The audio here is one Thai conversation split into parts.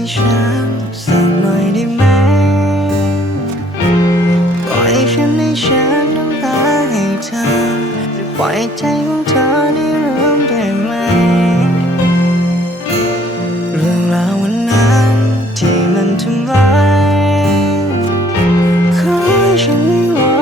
ให้ฉันสักหน่อยได้ไหมปล่อยให้ฉันให้ฉันน้ำตาให้เธอปล่อยใจของเธอได้เริ่มได้ไหม เรื่องราววันนั้นที่มันทำลายขอให้ฉันได้วอ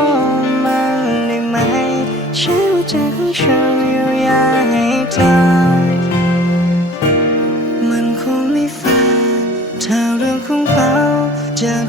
นมันได้ไหมใช้หัวใจของฉันเยียวยาให้เธอ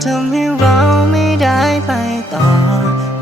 ทำให้เราไม่ได้ไปต่อ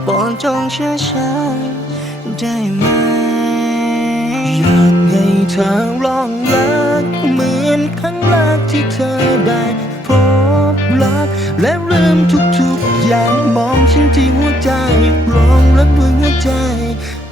โปรดจงเชื่อฉันได้ไหม อยากให้เธอลองรักเหมือนครั้งแรกที่เธอได้พบรัก และเริ่มทุกๆอย่างมองฉันที่หัวใจลองรักด้วยหัวใจ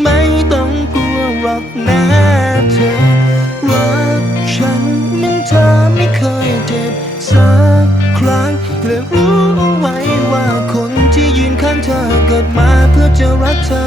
ไม่ต้องกลัวหรอกนะเธอ เกิดมาเพื่อจะรักเธอ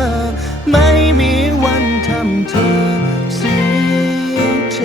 ไม่มีวันทำเธอเสียใจ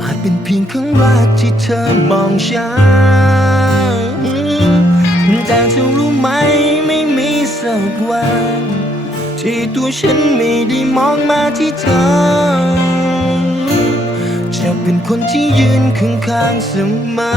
อาจเป็นเพียงครั้งแรกที่เธอมองฉันแต่เธอรู้ไหมไม่มีสักวัน ที่ตัวฉันไม่ได้มองมาที่เธอ เป็นคนที่ยืนข้างๆเสมอ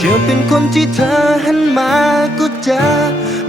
จะเป็นคนที่เธอหันมาก็จะ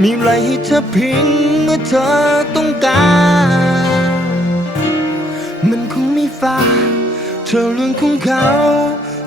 มีอะไรให้เธอพียงเมื่อเธอต้องการ มันคงไม่ฟาเธอเรื่องของเขา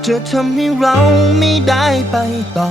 จะทำให้เราไม่ได้ไปต่อ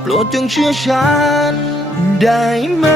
โปรดจงเชื่อฉันได้ไหม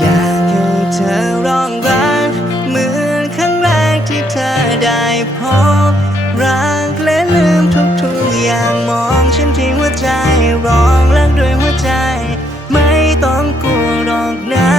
อยากให้เธอร้องรัก อย่างมองฉันที่หัวใจร้องรักด้วยหัวใจ ไม่ต้องกลัวหรอกนะ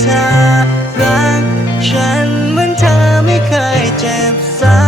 เธอ รักฉันเหมือนเธอไม่เคยเจ็บซ้ำ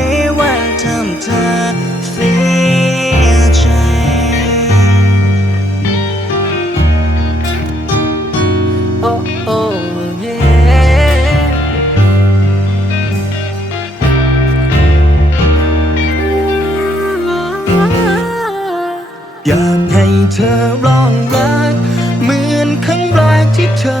อยากให้เธอลองรัก เหมือนครั้งแรกที่เธอ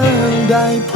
ได้พ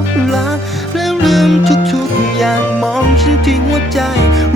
บรักแล้วลืมทุกๆอย่างมองฉันที่หัวใจ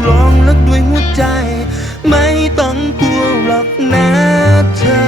ร้องรักด้วยหัวใจ ไม่ต้องกลัวหรอกนะเธอ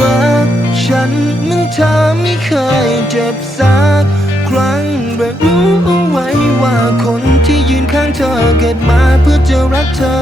รักฉันเหมือนเธอไม่เคยเจ็บสักครั้งแต่รู้เอาไว้ว่าคนที่ยืนข้างเธอเกิดมาเพื่อจะรักเธอ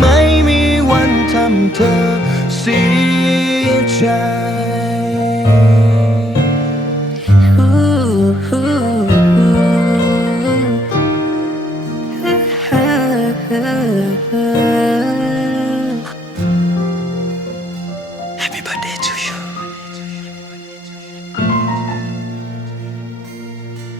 ไม่มีวันทำเธอ เสียใจ